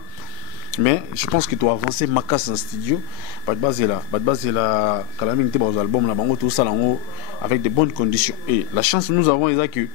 Mais je pense que to avancer makasi na studio. Bato bazela bato bazela kala mingi te bazwa album na bango tosala yango avec de bonnes conditions. Et la chance nous avons eza que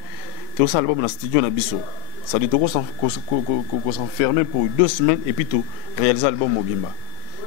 tosala album na studio na biso c'est-à-dire s'enfermer pour deux semaines et puis to réaliser album mobimba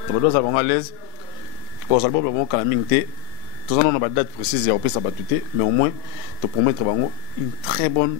bato bazala bango à l'aise. Bazwa album na bango kala mingi toza nano na badate précise ya kopesa bato te mais au moins topromettre bango une très bonne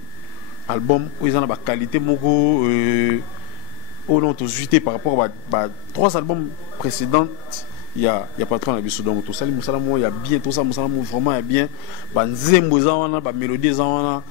album oyo eza na baqualité moko euh, non tozwi te par rapport ba trois albums précédentes. Ya ya patron na biso donc tosali mosala moko ya bien tosala mosala moko vraiment ya bien. Banzembo eza wana bamélodie eza wana.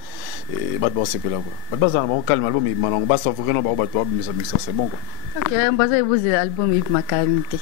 Bato basepela kua bato bazala na bango calme album ebima nango basavoure na bango bato babimisa misa c'est bon quoi. Ok baza ebozela album ebima calme te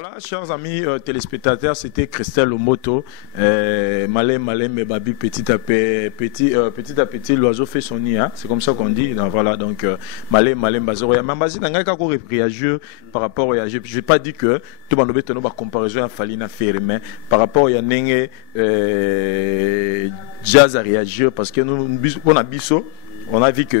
Voilà, chers amis euh, téléspectateurs, c'était Christelle Omoto. Euh, malin, malin, mais babi, petit à petit, petit, euh, petit à petit, l'oiseau fait son nid. Hein? C'est comme ça qu'on dit. Donc, voilà, donc, euh, malin, malin, bazoro. Mais réagir par rapport à. Je n'ai pas dit que tout le monde a comparaison à Falina faire, mais par rapport à Nenge, euh, jazz à réagir parce que nous, on a biso, on a vu que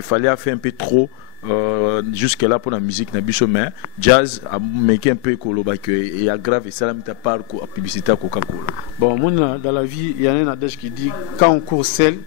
fallait faire un peu trop. Euh, jusque là pour la musique na biso mais jazz ameki un peu koloba que et aggrave et ça la part ko publicité Coca Cola bon moi dans la vie il y a un adage qui dit quand on court seul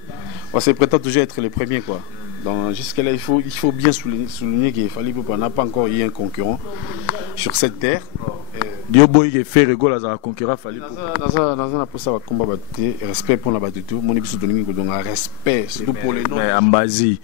on se prétend toujours être le premier quoi. Donc jusque là il faut il faut bien souligner, souligner qu'il fallait qu'on n'a pas encore eu un concurrent sur cette terre dio boyi ke faire rigolo azala concurrent fali naza na mposa bakomba bato te respect mpona bato te moni biso tolingi kodonga respect surtout pour les mais ambazi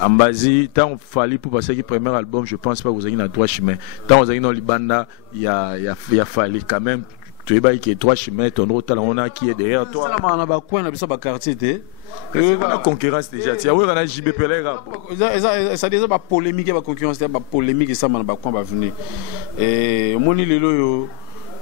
ambazi ntango fali mpo basalaki premier album je pense pas kozalaki na droit chemin. Ntango ozalaki na libanda ya fali quand même toyebaki ke droit chemin tondo otala ngo na qui est derrière toi. Salamaka na bacoin na biso baquartier te na concurrence déjà. Ti aweka na jb peleka ezali eza bapolémique ya baconcurrence te bapolémique esama na bacoin baveni omoni lelo oyo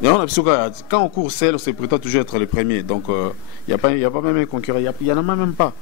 yango na biso kaka quand on court seul on se prétend toujours être le premier. Donc il euh, y a pas même un concurrent il y en a même pas.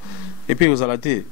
Et puis ozala te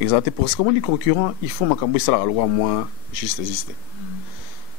ezala te parce que omoni concurrent il faut makambo esalaka lokwa mwa juste juste.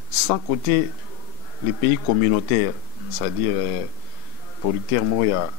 Sans côté les pays communautaires c'est-à-dire euh, producteur moko ya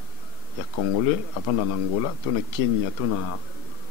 ya congolais avanda na angola to na kenya to na,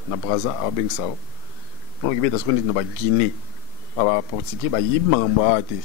na braza abengisa o mpona kibeta siko neti na baguinée baportugais bayebi makambo awa te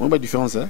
oyo badiférence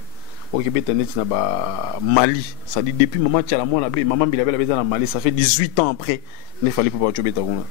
okibeta neti na bamali cestadire depuis mama tiala mwana be mama mbilabela beza na mali ça fait 18 ans après ne fali mpo bato obeta kuna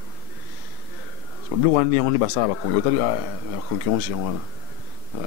biloko wana yango nde basala baconcurrence yango wana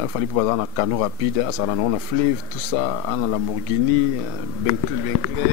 il fallait pas avoir un canot rapide, ça a un fleuve, tout ça, un Lamborghini.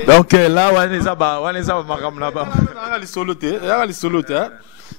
Donc là, on est là-bas, on est là-bas, là-bas. On a les solotés, on a les solotés.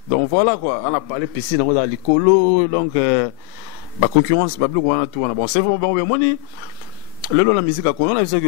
Donc voilà quoi, on a parlé piscine, on a les colos, donc la concurrence, bah plus on a tout, on a bon, c'est bon, bon, moi le long la musique à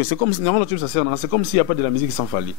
c'est comme c'est comme s'il n'y a pas de la musique sans fallait.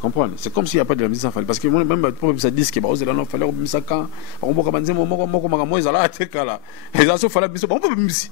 comprendre c'est comme s'il n'y a pas de la musique sans parce que moi même pour ça disque bah fallait ko bimisa kan on boka banzemo moko moko maka mo ezala te kala ezala so fallait biso on peut bimisi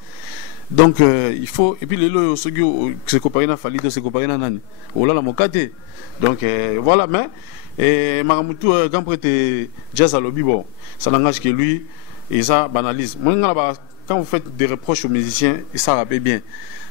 donc euh, il faut et puis se comparer na nani. Olala mokate donc euh, voilà mais et maramutu euh, quand prête jazz à lobby bon ça n'engage que lui et ça banalise. Quand vous faites des reproches aux musiciens ça rappelle bien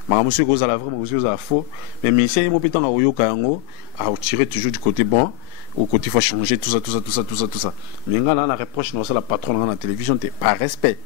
makambo soki ozala vrai makambo soki ozala faux. Mais musicien ye mo mpe ntango akoyoka yango aotire toujours du côté bon au côté faut changer tout ça tout ça tout ça tout ça tout ça. Mais nga na na reproche na osala patron na na télévision te par respect.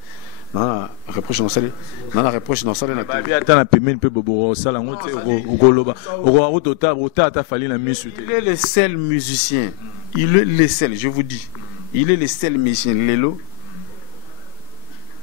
Na reproche na osali na na reproche na osali na babi ata na pembeni mpe bobo osala yango te okoloba okoka ota ata fali na misu te il est le seul musicien. Il est le seul je vous dis. Il est le seul musicien lelo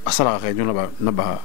asalaka réunion na ba na ba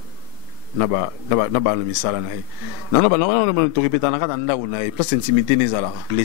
na ba na na na na ye. Na na ba na na ba to répéter na kata ndako na ye place intimité ne ezalaka. Il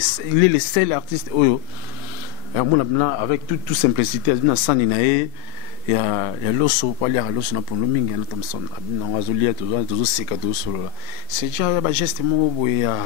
est le seul artiste oyo mona na avec toute toute simplicité azwi na sani na ye ya ya loso po aliaka loso na pondo mingi ya na tamson abinango azolia tozo- tozoseka tozosolola c'est déjà ya bageste moko boye ya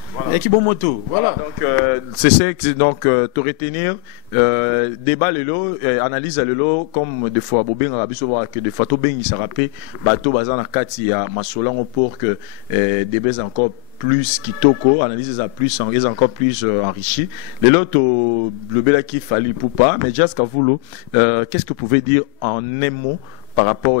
yaki bomoto voilà. Donc, euh, c'est ça que donc euh, te retenir euh, débat lelo euh, analyse ya lelo comme des fois bobengaka biso voir que des fois tobengisaka mpe bato baza na kati ya masolango pour que euh, débat eza encore plus kitoko analyse eza plus eza encore plus euh, enrichi. Lelo tolobelaki fali pupa mais jas kavulo euh, qu'est-ce que vous pouvez dire en un mot par rapport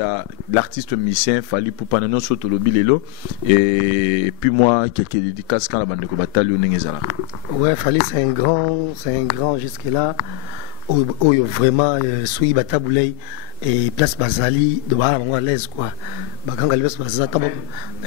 à l'artiste musicien Fali Poupa non so tolobi lelo et puis moi quelques dédicaces quand la bande ko batali onenge ezala Ouais, Fali, c'est un grand, c'est un grand jusque-là. Oh, oh, vraiment, euh, Soui et Place Bazali, de à l'aise, quoi. Baganga, Place Bazali, Taba,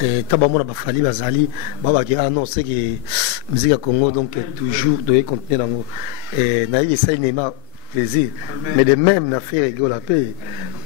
euh, Taba, Mona, Bafali, Bazali, Baba, qui, ah c'est que musique à Congo, donc, toujours, de continuer dans le. Et, Naïe, ça, il m'a plaisir. Mais de même, n'a fait rigoler la paix.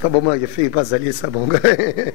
Taba, Mona, qui fait pas Zali, ça, bon,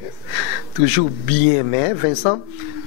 toujours bien, mais Vincent,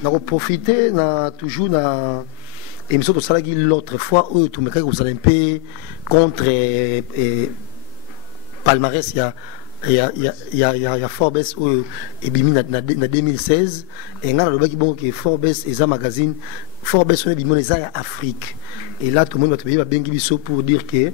n'a profité, n'a toujours, n'a émission tosalaki l'autre fois oyo tomekaki kozala mpe contre eh, eh, palmarès ya ya, ya, ya, ya, ya forbes na, na, na 2016 e ngai nalobaki bongo ke forbes eza magazine forbes oyo ebimi wana eza ya afrique et là tomoni bato beye babengi biso pour dire que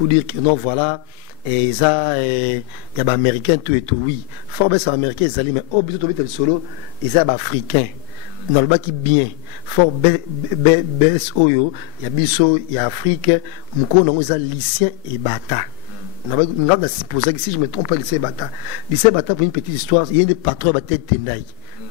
pour dire que non voilà eh, eza eh, ya baaméricain to eto oui forbes ya baaméricain ezali mais oyo biso tobeta lisolo eza ya baafricain nalobaki bien. Fort be- be- bes oyo ya biso ya afrique mokolo nango eza lucien ebata nga na supposaki si je me trompe pas lucien ebata lucien ebata pour une petite histoire ye nde patron ya batete tendai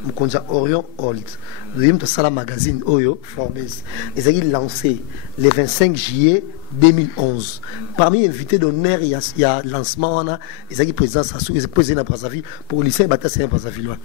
mokonzi ya orion old loye moto asala magazine oyo forbes ezalaki lancé le 25 juillet 2011 parmi invité d'honneur ya, ya lancement wana ezalaki président sassou po ezali na brazzaville pour lucien ebata c'est na brazzaville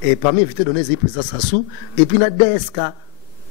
et parmi invité d'honneur ezalaki président sassou et puis na dsk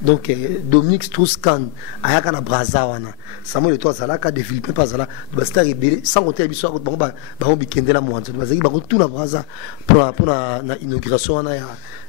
donc eh, dominique struscan ayaka na braza wana. Samuel eto azalaka de philippin mpe azala bastar ebele sans compter biso bango ba- bango bikendela mwanza bazalaki bango tu na braza mpona mpona na inauguration wana ya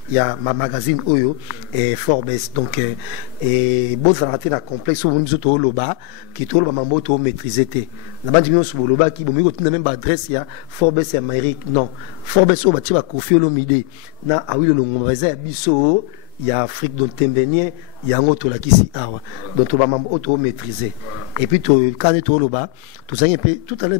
ya ma magazine oyo eh, forbes. Donc eh, eh, bozalaka te na complexe omoni biso tooloba ki tooloba mambo oyo toomaîtrise te. Na bandi nyonso bolobaki bomoki kotinda meme baadresse ya forbes ya amérique. Non forbes oyo batie bakofi olomide. Na awilo longomba eza ya biso ya afrique donc tembenie yango tolakisi awa donc toloba mambo oyo toomaîtrise et puis to- kani tooloba tozangi mpe tout à l'heure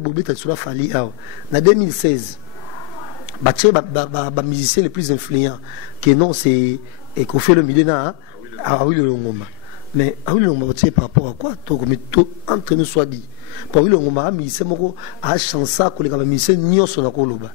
bobeta lisolo afali awa. Na 2016 batie bamusicien les plus influents que non c'est ekofi olomide na awili longomba mais awili longomba batie par rapport à quoi tokomi to entre nous soit dit. Po awili longomba amusicien moko achansa koleka bamusicien nyonso na koloba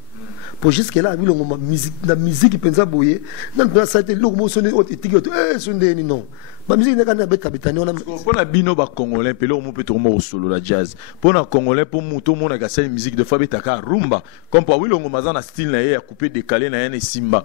po jusque là awili longomba musique- na musique mpenza boye nani mpenza asala te eloko moko so nde oyo etiki oyo e so ndeni non bamusike ndeka nde abetabetani wana mpona bino bacongolais mpe eloko mo mpe tokoma kosolola jazz. Mpona congolais mpo moto omonaka asali musique de fois abetaka rumba. Comme po awilongo aza na style na ye ya coupe décalé na ye na esimba?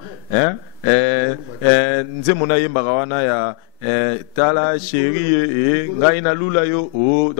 Eh, eh, nzembo na yembaka wana ya eh, tala sheri ngai nalula yo. Oh,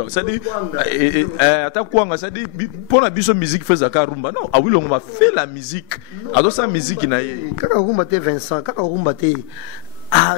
eh, ata kwanga c'est-à-dire, bi- mpona biso musique fe ezalaka rumba. Non awilongo fait la musique. Azosala musique na ye. Kaka rumba te vincent kaka rumba te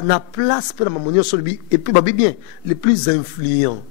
na place mpe na nyonso lobi babi bien les plus influents.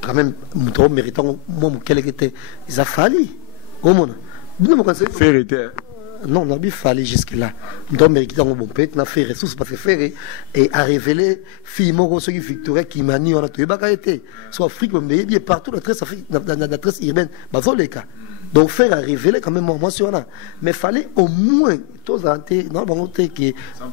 Quand même moto oyo méritant mwa mokeleke te eza fali omona bino mokanisi fere te non nabi fali jusque là moto omériki tango bon peut-être na fere susu parce que fere et a révélé fille moko soki victoria kimani wana toyebaka ye te so afrique beyebi ye partout na tresse urbaine bazoleka donc faire a révélé quand même mwasi wana mais fallait au moins na bango te ke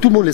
tout le monde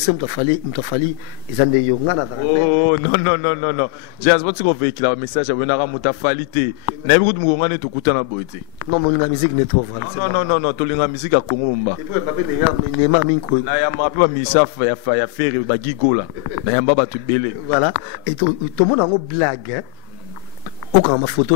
yo nga nazala te Oh, non, non, non, non, non. Jazz, boti koveikila bamessage abonaka moto afali te nayebi kuti mokonga nde tokutana boye te non moninga musique ne trop voilà non, non, non, non, tolinga misiki ya kongo momba Et puis, babe, Neymar- Neymar minko nayambaka mpe bamisa ya fa- ya fere bagigola nayamba bato ebele voilà et to- tomona yango blague hein.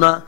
na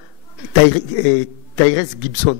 Tyre- eh, Tyrese Gibson,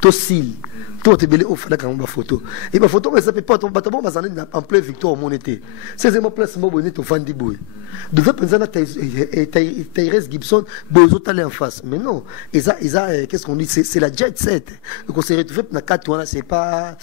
Tosil, to bato ebele oyo fandaka yango bafoto e bafoto ngo eza mpe po bato bango bazali en plein victoire omoni te so ezali mwa place mo boye neti ofandi boye devait mpenza na Tyrese Gibson boye ozotala en face. Mais non. Eza eza qu'est-ce qu'on dit? C'est la jet set. Ekose retrouve na kati wana c'est pas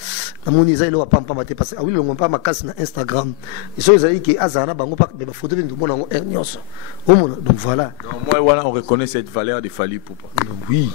namoni eza eloko apampama te parce que awili longo mpa makasi na instagram. So ezali ke azala na bango mpaka me bafoto mpe ndomona yango aire nyonso omona donc voilà. Moi wana on reconnaît cette valeur de Fali Poupa. Oui.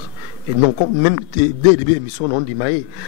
Et non même dès le début de l'émission on dit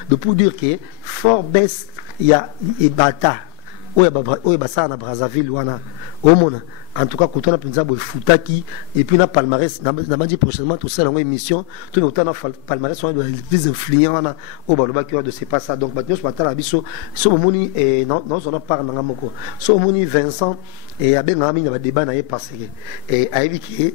de pour dire que fort best ya ebata oyo basala na brazzaville wana omona en tout cas kotana mpenza boye efutaki et puis na palmarès nabandi prochainement tosala yango émission tomi kotana na palmarès wana les influent wana oyo balobaki wana de c'est pas ça donc bato nyonso batala biso so bomoni naozona part nanga moko so omoni vincent abengaka mingi na badébat na ye parce que ayebi ke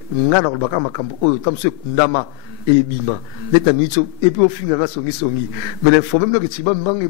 ngai na kolobaka makambo oyo ta mosu ekundama ebima. Neti na mingi so epuis ofinganga songisongi mais l'informe minoke tiba mbange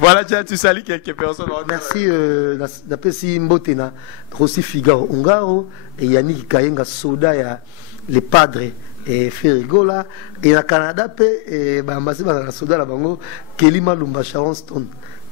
voilà, tiens, tu salues quelques personnes. Merci, euh, napesi mbote na Rossi Figaro Ungaro et Yannick Kayenga Soda ya les padres et Ferigola. Et na Canada pe et ba ambassadeur na Soda la bango Kelly Malumba Sharon Stone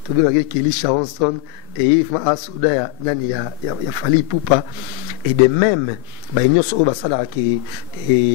tobengaki Kelly Sharon Stone et a Soda ya nani ya ya, ya Fali Pupa et de même ba nyonso oyo basalaka ke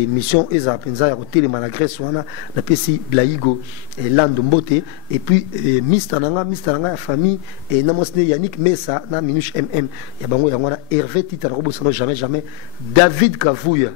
mission ezala mpenza ya kotelema na grèce wana napesi blaigo lando mbote. Et puis mister na nga mister na nga ya famille na mwasi ne yannick mesa na minuche mm ya bango yango wana hervé tita na kobosano jamais jamais. David kavuya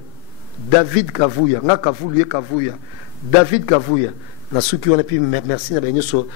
david kavuya nga kavulu ye kavuya david kavuya na suki wana mpe merci na bango nyonso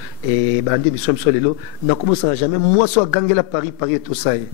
balandi émission biso lelo. Nakobosana jamais mwasi agangela paris paris etosa ye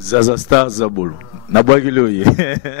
zaza star zabolo nabwakeli oye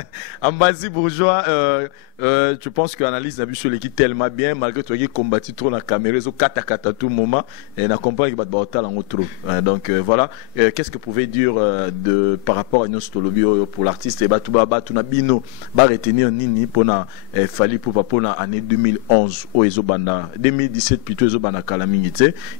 ambazi bourgeois euh, euh, je pense que analyse na biso eleki tellement bien malgré toyaki combattu trop na caméra ezokatakata tout moment et na comprendre ke bato baotala yango trop. Donc euh, voilà. Euh, qu'est ce que pouvez dire euh, de par rapport à nyonso tolobi oyo pour l'artiste bato bato na bino baretenir nini mpona eh, fali pupa mpona année 2011 oyo ezobanda. 2017 plutôt ezobanda kala mingi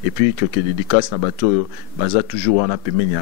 et puis quelques dédicaces na bato oyo baza toujours wana pembeni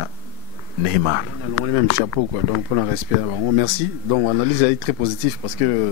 Neymar. On même chapeau, quoi. Donc, pour le respect, bon, merci. Donc, l'analyse est très positive parce que euh,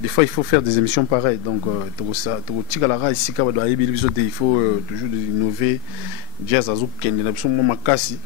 des fois, il faut faire des émissions pareilles. Donc, il faut euh, toujours innover. Jazz Azouk, Makasi.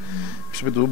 Je peux toujours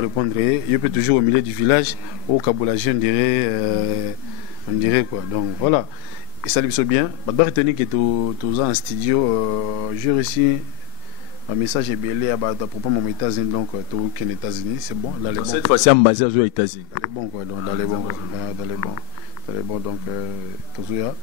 répondre. Je peux toujours au milieu du village, au Kaboulagé, on dirait, euh, on dirait quoi. Donc, voilà. Et ça lui bien. Je vais retenir que tu es en studio. J'ai réussi un message est belé à propos de mon États-Unis, donc tout aux États-Unis, c'est bon. Dans les Cette fois-ci, on basé aux États-Unis. Dans les bons, quoi, donc, dans les bons, dans les bons, dans les bons, donc tout ça.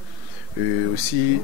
Et aussi.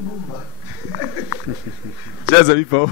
Jazz a pas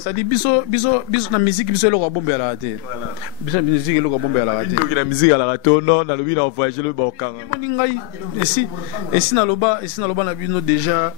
Ça dit biso biso biso na musique biso bombe à la raté. Biso na musique bombe à la raté. Donc la musique à la raté non na lobi na voyager le Balkan. Et si et si na loba et si na loba na bino déjà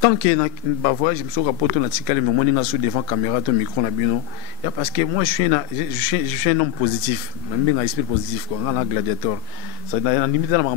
tant que bah je me suis rapporté na tikali mais moi devant caméra to micro na bino ya parce que moi je suis na je suis un homme positif. Même bien esprit positif quoi. Na gladiateur. Ça na limite mon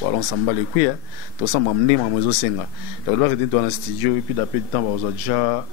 voilà. On s'en les couilles to ça m'amener ma maison senga donc là j'étais dans le studio et puis d'après du temps bah déjà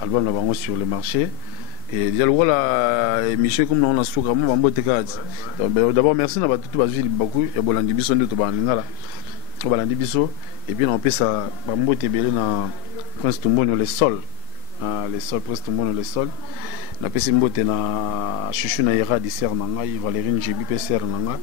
album bango sur le marché voilà émission comme on a sous comme on va d'abord merci na batutu bazwi beaucoup. Ya bolandi biso nde to balingala to balandi biso. Et puis peut ça bambo tebele na prince tumbono le sol les sol prince tumbono le sol napesi mbote na chuchu na ira di ser na ngai valérine jibi mpe ser na ngai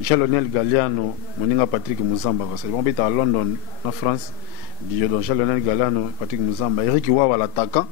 jean lonel galiano moninga patrick bambeta à london na france donc jean lonel galiano patrick muzamba eric l'attaquant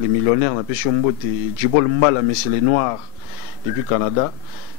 les millionnaires mbote jibol mbala monsieur les noirs depuis canada.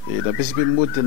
Et mpe mbote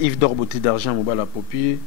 yves d'argent mobala popi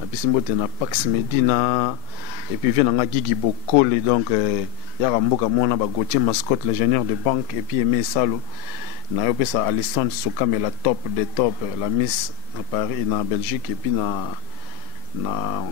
napesi mbote pax medina. Et puis vie nanga gigi bokole donc euh, yaka mboka mona bagotier mascotte l'ingénieur de banque et puis aimé salo. Alison sokame la top de top la miss na paris na belgique et puis na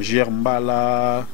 jr mbala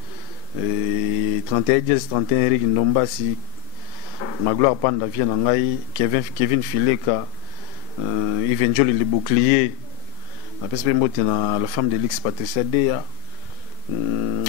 et 31 10 31 eric ndombasi. Magloire panda vie na ngai kevin, kevin fileka euh, yves njoli le bouclier. Napesi mpe mbote na la femme de lix patricia deya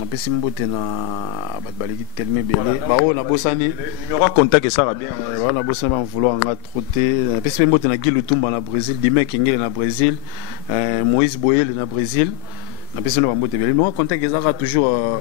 apesi mbote na bato baleki telema ebele baoyo nabosani baoyo nabosani bamvouloir nga tro te apesi mpe mbote na gi lutumba na brésil dime kengele na brésil euh, moïse boyele na brésil napesi ya ezalaka toujours euh,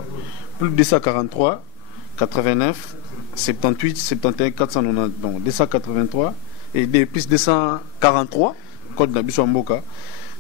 plus 243 89 78 71 490 bon 283 et de plus 243 code na biso ya mboka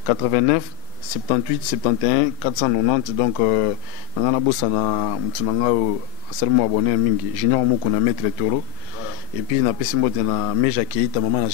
89 78 71 490 donc euh, nanga nabosana motu na ngai oyo asali mo abone mingi. Junior moko na maître toro. Et puis napesi mbote na meja keita mama na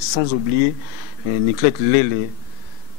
sans oublier eh, niclete lele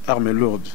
arme lourde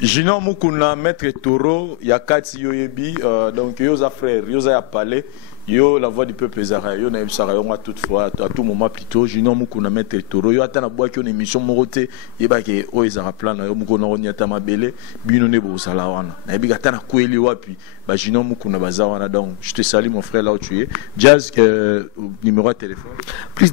junior mukuna maître toro ya kati yo yebi euh, donc yo oza frère yo oza ya palais yo la voix du peuple ezalaka yo nayebisaka yango à toute fois à tout moment plutôt junior mukuna maître toro yo ata nabwaki yo na émission moko te yebaki oyo ezalaka plan na yo moko nakoni ata mabele bino nde bozala wana. Nayebi ata nakweli wapi bajunior mukuna baza wana. Donc je te salue mon frère là où tu es. Jazz euh, numéro ya téléphone. Plus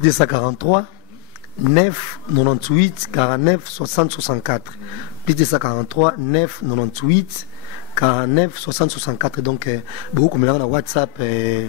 243 9 98 49 60 64 plus 243 9 98 49 60 64 donc euh, beaucoup comme là on a WhatsApp euh,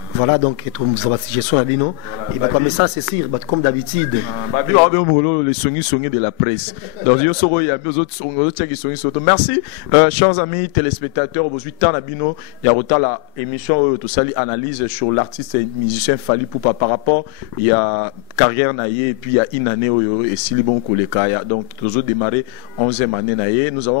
voilà donc ça va suggestion à bino et bah comme ça c'est sûr bah comme d'habitude. Babi babe molo les songi songi de la presse. Donc yo soro ya aux autres autres qui songi soto merci euh, chers amis téléspectateurs aujourd'hui temps na bino ya rota la émission to sali analyse sur l'artiste et musicien Fali Poupa par rapport il y a carrière na et puis il y a une année oyo et Silibon Koleka donc toujours démarré 11e année na nous avons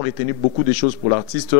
retenu beaucoup de choses pour l'artiste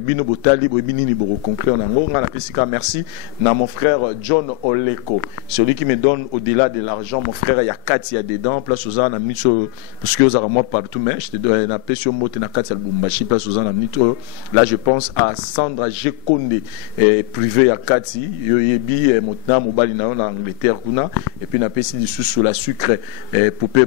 bino botali boyebi nini bokoconclure nango. Nga napesi ka merci. Na mon frère john oleko. Celui qui me donne au-delà de l'argent mon frère ya kati ya dedans. Place oza na minute oyo parce que ozalaka moi partout mais je te donne napesi yo mbote na kati ya lubumbashi place oza na minute oyo là je pense à sandra gekonde eh, privé ya kati yo yebi eh, na mobali na yo na angleterre kuna. Et puis napesi lisusu la sucre. Eh, poupée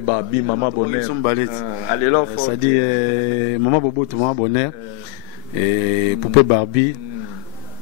babi mama bonheur. ah, alelo c'est-à-dire euh, mama boboto mama bonheur. E poupée barbie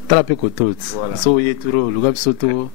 tala mpe kototi. So oye turo oluka biso to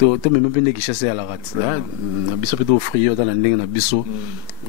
tomema mpe nde kishasa eyalaka ti na biso mpe toofri yo ata na ndenge na biso.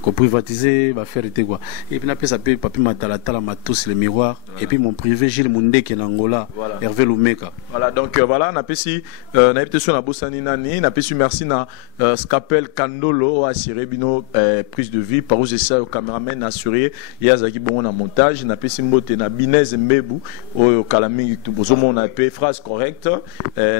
Koprivatize bafere te kua epuis napesa mpe papi matalatala matosi le miroir. Et puis mon privé gile mundeke na ngola hervé lumeka voilà donc euh, voilà napesi euh, nayebi te so nabosani nani napesi merci na euh, scapel kandolo oyo assuré bino euh, prise de vie parose esa cameraman assuré ye azalaki bongo na montage. Napesi mbote na binese mbebu oyo kala mingi bozomona mpe phrase correcte. Euh,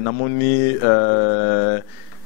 namoni euh,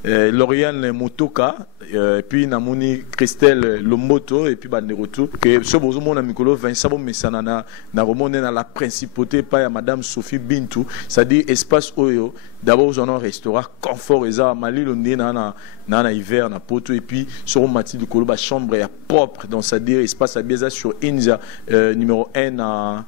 Lauriane Motoka euh, puis namoni Christelle Lomoto et puis bandeko tout que so bozomona mikolo Vincent bomesana na na romone na la principauté pa ya madame Sophie Bintou c'est-à-dire espace oyo. D'abord on a un restaurant confort eza malilo nde na na na hiver et puis sur mati du kolo ba chambre ya propre donc c'est-à-dire espace à bieza sur India euh, numéro 1 na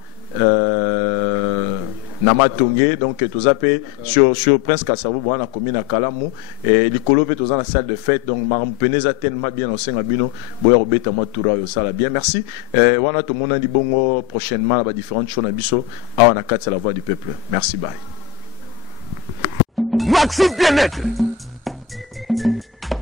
na matonge donc toza mpe sur, sur prince kasavo bwana nakomi na kalamu e, likolo mpe toza na salle de fête donc makambo pene eza tellement bien osenga bino boya kobeta mwa tour oyo osala bien. Merci. E, wana tomonani bongo prochainement na badifferentes show na biso awa na kati ya la voix du peuple. Merci bye. Maxi bien-être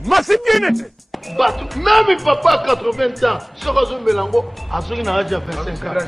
maxi bien-être bato même papa à 80 ans soki azomela yango azoki na age ya 25 ans.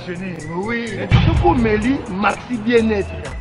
oui soki omeli maxi bien-être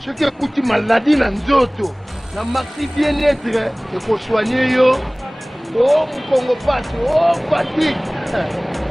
soki ekuti maladi na nzoto na maxi bien-être ekosoigne yo. O mokongo pasi o fatigue.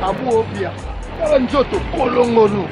Abu obia kala nzoto kolongono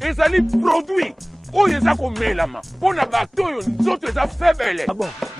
ezali produit oyo eza komelama. Mpo na bato oyo nzoto eza febele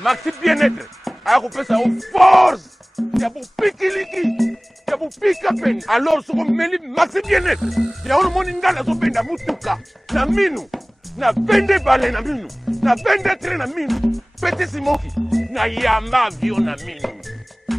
maxi bien-être aya kopesa yo force ya bopikiliki ya bopika pene alors soko omeli maxi bien-être yango nomoni ngai nazobenda mutuka. Na minu na bende bale na minu. Na bende tre na minu. Pete simoki na yamba avion na minu.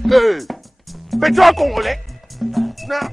Hey. peto ya congolais na